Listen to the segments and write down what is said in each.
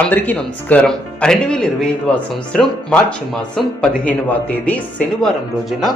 అందరికీ నమస్కారం. రెండు వేల ఇరవై ఐదవ సంవత్సరం మార్చి మాసం పదిహేనవ తేదీ శనివారం రోజున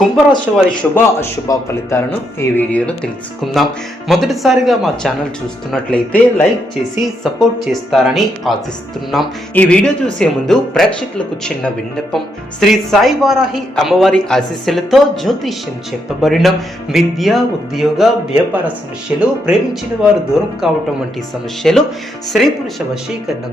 కుంభరాశి వారి శుభ అశుభ ఫలితాలను ఈ వీడియోలో తెలుసుకుందాం. మొదటిసారిగా మా ఛానల్ చూస్తున్నట్లయితే లైక్ చేసి సపోర్ట్ చేస్తారని ఆశిస్తున్నాం. ఈ వీడియో చూసే ముందు ప్రేక్షకులకు చిన్న విన్నపం. శ్రీ సాయి వారాహి అమ్మవారి ఆశీస్సులతో జ్యోతిష్యం చెప్పబడిన విద్య ఉద్యోగ వ్యాపార సమస్యలు ప్రేమించిన వారు దూరం కావటం వంటి సమస్యలు స్త్రీ పురుష వశీకరణం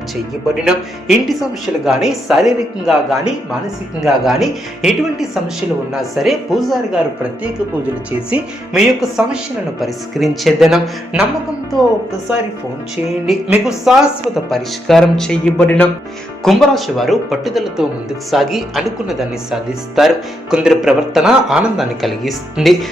చేయబడిన. ఇంటి సమస్యలు కానీ శారీరకంగా కానీ మానసికంగా కానీ ఎటువంటి సమస్యలు ఉన్నా సరే పూజారి గారు ప్రత్యేక పూజలు చేసి మీ యొక్క సమస్యలను పరిష్కరించేదనం. నమ్మకంతో ఒక్కసారి ఫోన్ చేయండి. మీకు శాశ్వత పరిష్కారం చేయబడిన. కుంభరాశి వారు పట్టుదలతో ముందుకు సాగి అనుకున్న దాన్ని సాధిస్తారు. కొందరి ప్రవర్తన ఆనందాన్ని కలిగిస్తుంది.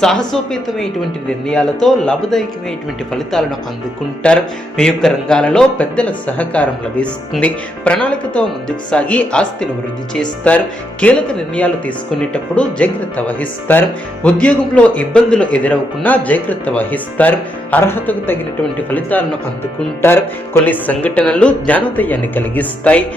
సాహసోపేతమైనటువంటి నిర్ణయాలతో లాభదాయకమైనటువంటి ఫలితాలను అందుకుంటారు. మీ యొక్క రంగాలలో పెద్దల సహకారం లభిస్తుంది. ప్రణాళికతో ముందుకు సాగి ఆస్తిని వృద్ధి చేస్తారు. కీలక నిర్ణయాలు తీసుకునేటప్పుడు జాగ్రత్త వహిస్తారు. ఉద్యోగంలో ఇబ్బందులు ఎదురవకుండా జాగ్రత్త వహిస్తారు. అర్హతకు తగినటువంటి ఫలితాలను అందుకుంటారు. కొన్ని సంఘటనలు జ్ఞానోదయాన్ని కలిగిస్తాయి.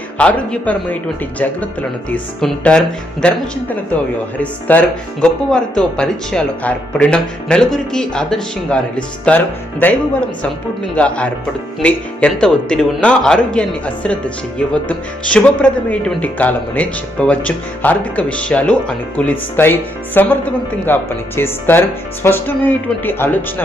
ఆరోగ్యపరమైనటువంటి జాగ్రత్తలను తీసుకుంటారు. ధర్మచింతనతో వ్యవహరిస్తారు. గొప్పవారితో పరిచయాలు ఏర్పడిన నలుగురికి ఆదర్శంగా నిలుస్తారు. దైవ బలం సంపూర్ణంగా ఏర్పడుతుంది. ఎంత ఒత్తిడి ఉన్నా ఆరోగ్యాన్ని అశ్రద్ధ చెయ్యవద్దు శుభప్రదమైనటువంటి కాలమనే చెప్పవచ్చు. ఆర్థిక విషయాలు అనుకూలిస్తాయి. సమర్థవంతంగా పనిచేస్తారు. స్పష్టమైనటువంటి ఆలోచన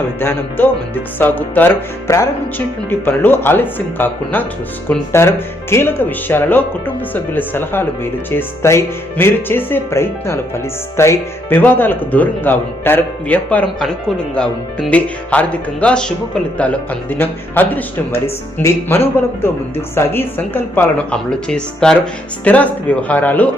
విధానంతో ముందుకు సాగుతారు. ప్రారంభించేటువంటి పనులు ఆలస్యం కాకుండా చూసుకుంటారు. కీలక విషయాలలో కుటుంబ సభ్యుల సలహాలు మేలు చేస్తాయి. మీరు చేసే ప్రయత్నాలు ఫలిస్తాయి. వివాదాలకు దూరంగా ఉంటారు. వ్యాపారం అనుకూలంగా ఉంటుంది. ఆర్థికంగా శుభ ఫలితాలు అందినం. అదృష్టం వరిస్తుంది. మనోబలంతో ముందుకు సాగి సంకల్పాలను అమలు చేస్తారు. స్థిరాస్తి వ్యవహారాలు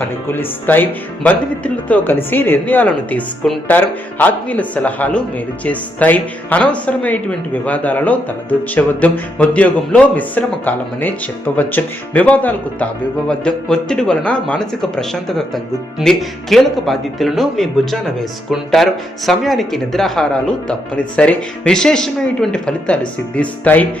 అనుకూలిస్తాయి. బంధుమిత్రులతో కలిసి నిర్ణయాలను తీసుకుంటారు. ఆత్మీయుల సలహాలు మేలు చేస్తాయి. అనవసరమైనటువంటి వివాదాలలో తలదూర్చవద్దు. ఉద్యోగంలో మిశ్రమ కాలమనే చెప్పవచ్చు. వివాదాలకు తావివ్వవద్దు ఒత్తిడి వలన మానసిక ప్రశాంతత తగ్గుతుంది. కీలక బాధ్యతలను మీ భుజాన వేసుకుంటారు. సమయానికి నిద్రాహారాలు తప్పనిసరి. విశేషమైనటువంటి ఫలితాలు సిద్ధిస్తాయి.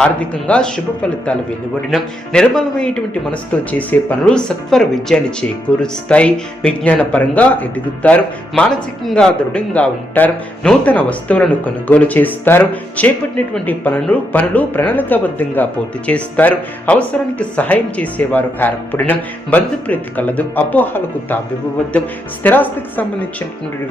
ఆర్థికంగా శుభ ఫలితాలు వెలువడిన నిర్మలమైనటువంటి మనసుతో చేసే పనులు సత్వర విజయాన్ని చేకూరుస్తాయి. విజ్ఞాన పరంగా ఎదుగుతారు. మానసికంగా దృఢంగా ఉంటారు. నూతన వస్తువులను కొనుగోలు చేస్తారు. చేపట్టినటువంటి పనులు పనులు ప్రణాళికాబద్ధంగా పూర్తి చేస్తారు. అవసరానికి సహాయం చేసేవారు ఏర్పడిన బంధుప్రీతి కలదు. అపోహలకు తావివ్వవద్దు. స్థిరాస్తికి సంబంధించినటువంటి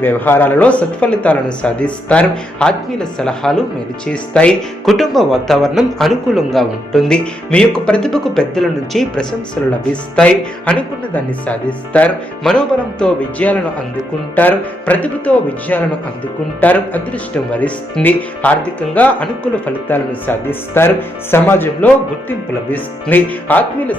వ్యవహారాలలో సత్ఫలితాలను సాధిస్తారు. ఆత్మీయుల సలహాలు మేలు చేస్తాయి. కుటుంబ వాతావరణం అనుకూలంగా ఉంటుంది. మీ యొక్క ప్రతిభకు పెద్దల నుంచి ప్రశంసలు లభిస్తాయి. అనుకున్న దాన్ని సాధిస్తారు. మనోబలంతో విజయాలను అందుకుంటారు. ప్రతిభతో విజయాలను అందుకుంటారు. అదృష్టం వరిస్తుంది. ఆర్థికంగా అనుకూల ఫలితాలను సాధిస్తారు. సమాజంలో గుర్తింపు లభిస్తుంది. ఆత్మీయుల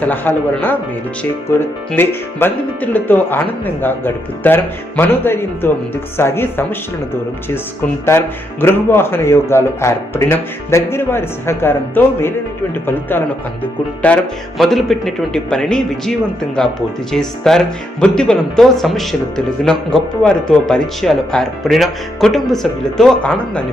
సలహాల వలన మేలు చేకూరుతుంది. బంధుమిత్రులతో ఆనందంగా గడుపుతారు. మనోధైర్యంతో ముందుకు సాగి సమస్యలను దూరం చేసుకుంటారు. గృహవాహన యోగాలు ఏర్పడిన. దగ్గర వారి సహకారంతో మేలైనటువంటి ఫలితాలను అందుకుంటారు మొదలుపెట్టినటువంటి పనిని విజయవంతంగా పూర్తి చేస్తారు. బుద్ధిబలంతో సమస్యలు తొలగిన గొప్పవారితో పరిచయాలు ఏర్పడిన కుటుంబ సభ్యులతో ఆనందాన్ని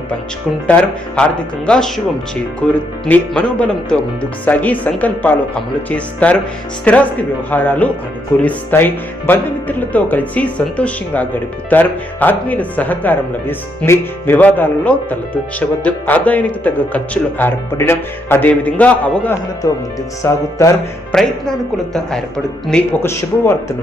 పంచుకుంటారు. ఆర్థికంగా శుభం చేకూరుతుంది. మనోబలంతో ముందుకు సాగి సంకల్పాలు అమలు చేస్తారు. స్థిరాస్తి వ్యవహారాలు అనుకూలిస్తాయి. బంధుమిత్రులతో కలిసి సంతోషంగా గడుపుతారు. ఆత్మీయుల సహకారం లభిస్తుంది. వివాదాలలో తలదూర్చవద్దు. ఆదాయానికి తగ్గ ఖర్చులు ఏర్పడిన అదేవిధంగా అవగాహనతో ముందుకు సాగుతారు. ప్రయత్నానుకూలత ఏర్పడుతుంది. ఒక శుభవార్తను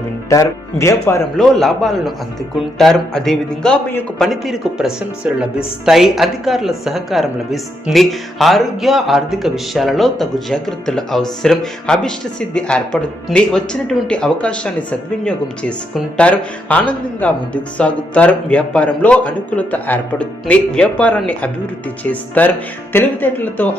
వింటారు. వ్యాపారంలో లాభాలను అందుకుంటారు. అదేవిధంగా మీ యొక్క పనితీరుకు ప్రశంసలు లభిస్తాయి. అధికారుల సహకారం లభిస్తుంది. ఆరోగ్య ఆర్థిక విషయాలలో తగు జాగ్రత్తలు అవసరం. అభిష్ట సిద్ధి ఏర్పడుతుంది. వచ్చినటువంటి అవకాశాన్ని సద్వినియోగం చేసుకుంటారు. ఆనందంగా ముందుకు సాగుతారు. వ్యాపారంలో అనుకూలత ఏర్పడుతుంది. వ్యాపారాన్ని అభివృద్ధి చేస్తారు. తెలివితేటలతో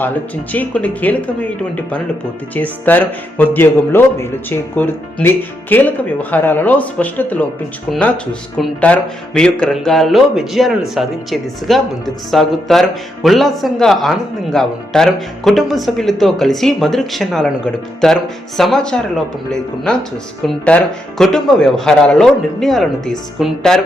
ఆలోచించి కొన్ని కీలకమైనటువంటి పనులు పూర్తి చేస్తారు. ఉద్యోగంలో మేలు చేకూరుతుంది. కీలక వ్యవహారాలలో స్పష్టత లోపించకుండా చూసుకుంటారు. మీ యొక్క రంగాల్లో విజయాలను సాధించే దిశగా ముందుకు సాగుతారు. ఉల్లాసంగా ఆనందంగా ఉంటారు. కుటుంబ సభ్యులతో కలిసి మధుర క్షణాలను గడుపుతారు. సమాచార లోపం లేకుండా చూసుకుంటారు. కుటుంబ వ్యవహారాలలో నిర్ణయాలను తీసుకుంటారు.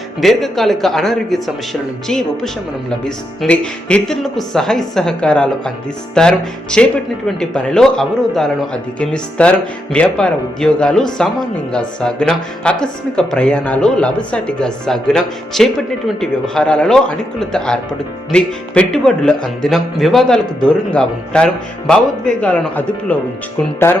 దీర్ఘకాలిక అనారోగ్య సమస్యల నుంచి ఉపశమనం లభిస్తుంది. ఇతరులకు సహాయ సహకారాలు అందిస్తారు. చేపట్టినటువంటి పనిలో అవరోధాలను అధిగమిస్తారు. వ్యాపార ఉద్యోగాలు సామాన్యంగా సాగున ఆకస్మిక ప్రయాణాలు లాభసాటిగా సాగున చేపట్టినటువంటి వ్యవహారాలలో అనుకూలత ఏర్పడుతుంది. పెట్టుబడులు అందిన వివాదాలకు దూరంగా ఉంటారు. భావోద్వేగాలను అదుపులో ఉంచుకుంటారు.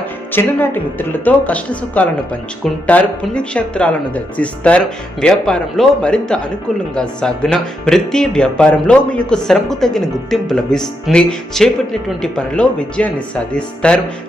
చిన్ననాటి మిత్రులతో కష్టసుఖాలను పంచుకుంటారు. పుణ్యక్షేత్రాలను దర్శిస్తారు. వ్యాపారంలో మరింత అనుకూలంగా సాగున వృత్తి వ్యాపారంలో మీ యొక్క శ్రమకు తగిన గుర్తింపు లభిస్తుంది. చేపట్టినటువంటి పనిలో విజయాన్ని సాధిస్తారు.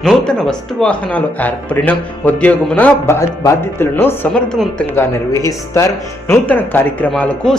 నూతన వస్తువాహనాలు ఏర్పడిన ఉద్యోగమున బా- బాధ్యతలను సమర్థవంతంగా నిర్వహిస్తారు. నూతన కార్యక్రమాలకు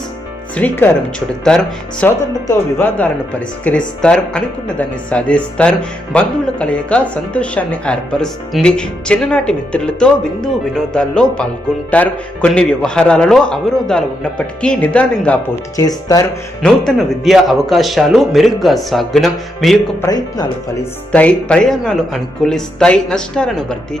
శ్రీకారం చుడతారు సోదరులతో వివాదాలను పరిష్కరిస్తారు అనుకున్న దాన్ని సాధిస్తారు. బంధువుల కలయిక సంతోషాన్ని ఏర్పరుస్తుంది. చిన్ననాటి మిత్రులతో విందు వినోదాల్లో పాల్గొంటారు. కొన్ని వ్యవహారాలలో అవరోధాలు ఉన్నప్పటికీ నిదానంగా పూర్తి చేస్తారు. నూతన విద్యా అవకాశాలు మెరుగ్గా సాగున. మీ యొక్క ప్రయత్నాలు ఫలిస్తాయి ప్రయాణాలు అనుకూలిస్తాయి నష్టాలను భర్తీ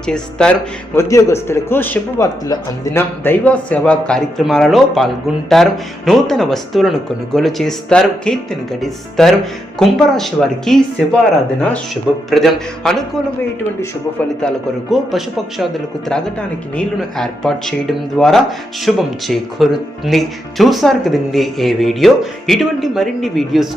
చేస్తారు. ఉద్యోగస్తులకు శుభవార్తలు అందిన దైవ సేవా కార్యక్రమాలలో పాల్గొంటారు. నూతన నూతన వస్తువులను కొనుగోలు చేస్తారు కీర్తిని గడిస్తారు. కుంభరాశి వారికి శివారాధన శుభప్రదం. అనుకూలమైనటువంటి శుభ ఫలితాల కొరకు పశుపక్షాదులకు త్రాగటానికి నీళ్ళను ఏర్పాటు చేయడం ద్వారా శుభం చేకూరుతుంది. చూసారు కదండి ఏ వీడియో? ఇటువంటి మరిన్ని వీడియోస్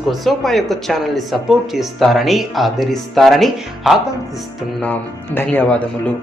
కోసం మా యొక్క ఛానల్ని సపోర్ట్ చేస్తారని ఆదరిస్తారని ఆకాంక్షిస్తున్నాం. ధన్యవాదములు.